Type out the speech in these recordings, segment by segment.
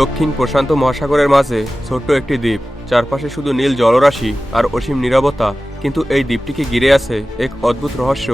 দক্ষিণ প্রশান্ত মহাসাগরের মাঝে ছোট্ট একটি দ্বীপ। চারপাশে শুধু নীল জলরাশি আর অসীম নীরবতা, কিন্তু এই দ্বীপটিকে ঘিরে আছে এক অদ্ভুত রহস্য,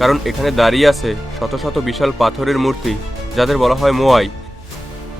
কারণ এখানে দাঁড়িয়ে আছে শত শত বিশাল পাথরের মূর্তি, যাদের বলা হয় মোয়াই।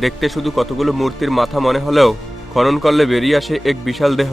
দেখতে শুধু কতগুলো মূর্তির মাথা মনে হলেও খনন করলে বেরিয়ে আসে এক বিশাল দেহ।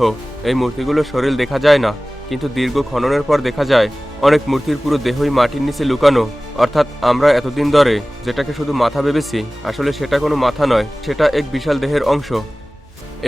এই মূর্তিগুলোর শরীর দেখা যায় না। কিন্তু দীর্ঘ খননের পর দেখা যায়, অনেক মূর্তির পুরো দেহই মাটির নিচে লুকানো। অর্থাৎ আমরা এতদিন ধরে যেটাকে শুধু মাথা ভেবেছি, আসলে সেটা কোনো মাথা নয়, সেটা এক বিশাল দেহের অংশ।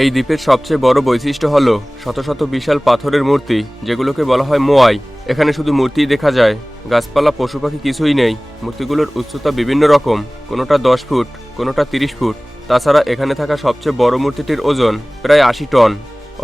এই দ্বীপের সবচেয়ে বড় বৈশিষ্ট্য হলো শত শত বিশাল পাথরের মূর্তি, যেগুলোকে বলা হয় মোয়াই। এখানে শুধু মূর্তিই দেখা যায়, গাছপালা, পশু পাখি কিছুই নেই। মূর্তিগুলোর উচ্চতা বিভিন্ন রকম, কোনোটা দশ ফুট, কোনোটা তিরিশ ফুট। তাছাড়া এখানে থাকা সবচেয়ে বড় মূর্তিটির ওজন প্রায় আশি টন।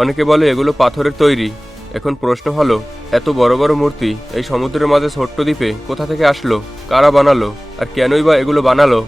অনেকে বলে এগুলো পাথরের তৈরি। এখন প্রশ্ন হলো, এত বড় বড় মূর্তি এই সমুদ্রের মাঝে ছোট্ট দ্বীপে কোথা থেকে আসলো, কারা বানালো, আর কেনই বা এগুলো বানালো,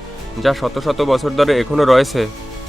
যা শত শত বছর ধরে এখনও রয়েছে?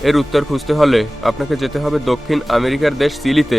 এর উত্তর খুঁজতে হলে আপনাকে যেতে হবে দক্ষিণ আমেরিকার দেশ চিলিতে,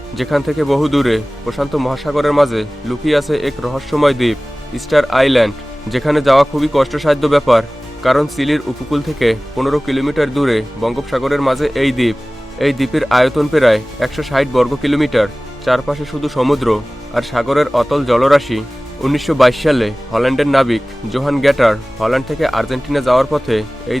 যেখান থেকে বহু দূরে, প্রশান্ত মহাসাগরের মাঝে লুকিয়ে আছে এক রহস্যময় দ্বীপ, স্টার আইল্যান্ড, যেখানে যাওয়া খুবই কষ্টসাধ্য ব্যাপার, কারণ চিলির উপকূল থেকে পনেরো কিলোমিটার দূরে বঙ্গোপসাগরের মাঝে এই দ্বীপ, এই দ্বীপের আয়তন প্রায় একশো ষাট বর্গ কিলোমিটার চারপাশে শুধু সমুদ্র আর সাগরের অতল জলরাশি। উনিশশো বাইশ সালে হল্যান্ডের নাবিক জোহান গ্যাটার হল্যান্ড থেকে আর্জেন্টিনা যাওয়ার পথে এই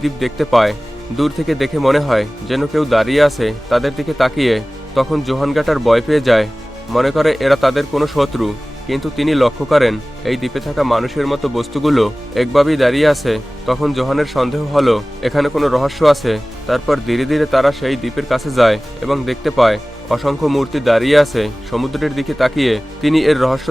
দ্বীপ দেখতে পায়। দূর থেকে দেখে মনে হয় যেন কেউ দাঁড়িয়ে আছে তাদের দিকে তাকিয়ে। তখন জোহান গ্যাটার ভয় পেয়ে যায়। মনে করে এরা তাদের কোনো শত্রু, কিন্তু তিনি লক্ষ্য করেন এই দ্বীপে থাকা মানুষের মতো বস্তুগুলো একভাবেই দাঁড়িয়ে আছে। তখন জোহানের সন্দেহ হলো, এখানে কোনো রহস্য আছে? তারপর ধীরে ধীরে তারা সেই দ্বীপের কাছে যায় এবং দেখতে পায়, অসংখ্য মূর্তি দাঁড়িয়ে আছে, সমুদ্রের দিকে তাকিয়ে। তিনি এর রহস্য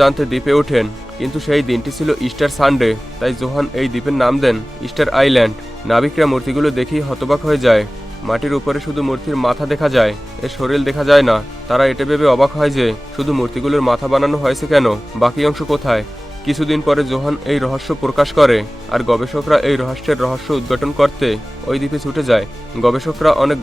জানতে দ্বীপে ওঠেন, কিন্তু সেই দিনটি ছিল ইস্টার সানডে, তাই জোহান এই দ্বীপের নাম দেন ইস্টার আইল্যান্ড। নাবিকরা মূর্তিগুলো দেখেই হতবাক হয়ে যায়। মাটির উপরে শুধু মূর্তির মাথা দেখা যায়, এর শরীর দেখা যায় না। তারা এটা ভেবে অবাক হয় যে, শুধু মূর্তিগুলোর মাথা বানানো হয়েছে কেন? বাকি অংশ কোথায়? কিছুদিন পরে জোহান এই রহস্য প্রকাশ করে, আর গবেষকরা এই রহস্যের রহস্য উদ্ঘাটন করতে ওই দ্বীপে ছুটে যায়। গবেষকরা অনেক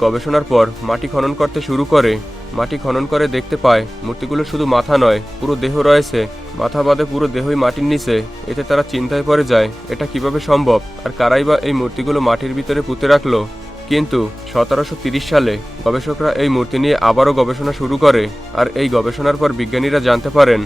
গবেষণার পর মাটি খনন করতে শুরু করে। মাটি খনন করে দেখতে পায়, মূর্তিগুলো শুধু মাথা নয়, পুরো দেহ রয়েছে। মাথা বাদে পুরো দেহই মাটির নিচে। এতে তারা চিন্তায় পড়ে যায়, এটা কীভাবে সম্ভব? আর কারাই বা এই মূর্তিগুলো মাটির ভিতরে পুঁতে রাখল? কিন্তু সতেরোশো সালে গবেষকরা এই মূর্তি নিয়ে আবারও গবেষণা শুরু করে, আর এই গবেষণার পর বিজ্ঞানীরা জানতে পারেন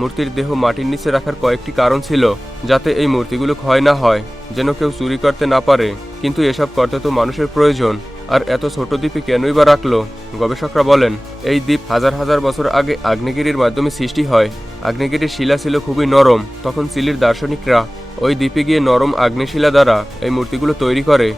মূর্তির দেহ মাটির নিচে রাখার কয়েকটি কারণ ছিল, যাতে এই মূর্তিগুলো ক্ষয় না হয়, যেন কেউ চুরি করতে না পারে। কিন্তু এসব করতে তো মানুষের প্রয়োজন, আর এত ছোট দ্বীপে কেনই বা রাখল? গবেষকরা বলেন, এই দ্বীপ হাজার হাজার বছর আগে আগ্নেয়গিরির মাধ্যমে সৃষ্টি হয়। আগ্নেয়গিরির শিলা ছিল খুবই নরম, তখন চিলির দার্শনিকরা ওই দ্বীপে গিয়ে নরম আগ্নেয়শিলা দ্বারা এই মূর্তিগুলো তৈরি করে।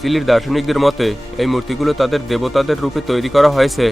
চিলির দার্শনিকদের মতে, এই মূর্তিগুলো তাদের দেবতাদের রূপে তৈরি করা হয়েছে।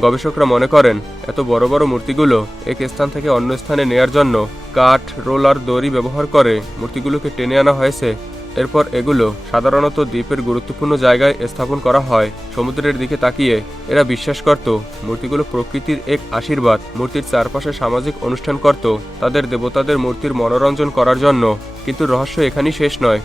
গবেষকরা মনে করেন, এত বড় বড় মূর্তিগুলো এক স্থান থেকে অন্য স্থানে নেয়ার জন্য কাঠ, রোলার, দড়ি ব্যবহার করে মূর্তিগুলোকে টেনে আনা হয়েছে। এরপর এগুলো সাধারণত দ্বীপের গুরুত্বপূর্ণ জায়গায় স্থাপন করা হয়। সমুদ্রের দিকে তাকিয়ে এরা বিশ্বাস করত, মূর্তিগুলো প্রকৃতির এক আশীর্বাদ, মূর্তির চারপাশে সামাজিক অনুষ্ঠান করত, তাদের দেবতাদের মূর্তির মনোরঞ্জন করার জন্য। কিন্তু রহস্য এখানেই শেষ নয়।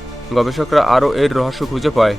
গবেষকরা আরও এর রহস্য খুঁজে পায়।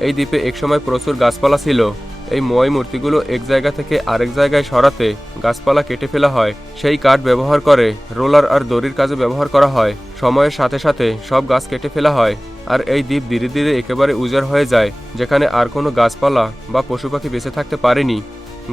এই দ্বীপে একসময় প্রচুর গাছপালা ছিল। এই ময় মূর্তিগুলো এক জায়গা থেকে আরেক জায়গায় সরাতে গাছপালা কেটে ফেলা হয়। সেই কাঠ ব্যবহার করে রোলার আর দড়ির কাজে ব্যবহার করা হয়। সময়ের সাথে সাথে সব গাছ কেটে ফেলা হয় আর এই দ্বীপ ধীরে ধীরে একেবারে উজাড় হয়ে যায়, যেখানে আর কোনো গাছপালা বা পশু পাখি বেঁচে থাকতে পারেনি।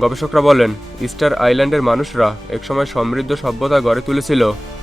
গবেষকরা বলেন, ইস্টার আইল্যান্ডের মানুষরা একসময় সমৃদ্ধ সভ্যতা গড়ে তুলেছিল।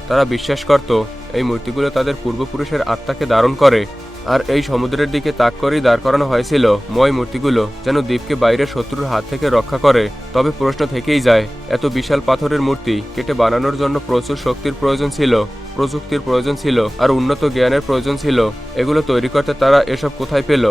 তারা বিশ্বাস করত, এই মূর্তিগুলো তাদের পূর্বপুরুষের আত্মাকে ধারণ করে। আর এই সমুদ্রের দিকে তাক করেই দাঁড় করানো হয়েছিল ময় মূর্তিগুলো যেন দ্বীপকে বাইরের শত্রুর হাত থেকে রক্ষা করে। তবে প্রশ্ন থেকেই যায়, এত বিশাল পাথরের মূর্তি কেটে বানানোর জন্য প্রচুর শক্তির প্রয়োজন ছিল, প্রযুক্তির প্রয়োজন ছিল আর উন্নত জ্ঞানের প্রয়োজন ছিল। এগুলো তৈরি করতে তারা এসব কোথায় পেল?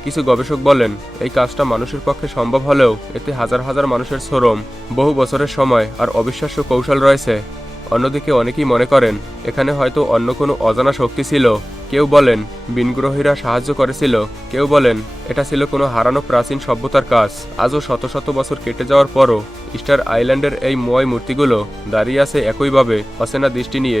কিছু গবেষক বলেন, এই কাজটা মানুষের পক্ষে সম্ভব হলেও এতে হাজার হাজার মানুষের শ্রম, বহু বছরের সময় আর অবিশ্বাস্য কৌশল রয়েছে। অন্যদিকে অনেকেই মনে করেন, এখানে হয়তো অন্য কোনো অজানা শক্তি ছিল। কেউ বলেন বিনগ্রহীরা সাহায্য করেছিল। কেউ বলেন, এটা ছিল কোনো হারানো প্রাচীন সভ্যতার কাজ। আজও শত শত বছর কেটে যাওয়ার পরও ইস্টার আইল্যান্ডের এই ময় মূর্তিগুলো দাঁড়িয়ে আছে একইভাবে অচেনা দৃষ্টি নিয়ে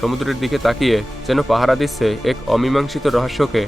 সমুদ্রের দিকে তাকিয়ে যেন পাহারা দিচ্ছে এক অমীমাংসিত রহস্যকে।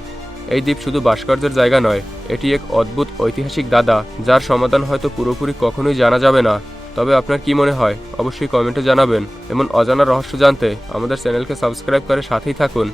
এই দ্বীপ শুধু ভাস্কর্যের জায়গা নয়, এটি এক অদ্ভুত ঐতিহাসিক দাদা, যার সমাধান হয়তো পুরোপুরি কখনোই জানা যাবে না। তবে আপনার কি মনে হয়? অবশ্যই কমেন্টে জানাবেন। এমন অজানা রহস্য জানতে আমাদের চ্যানেলকে সাবস্ক্রাইব করে সাথেই থাকুন।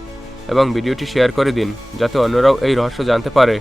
এবং ভিডিওটি শেয়ার করে দিন যাতে অন্যরাও এই রহস্য জানতে পারে।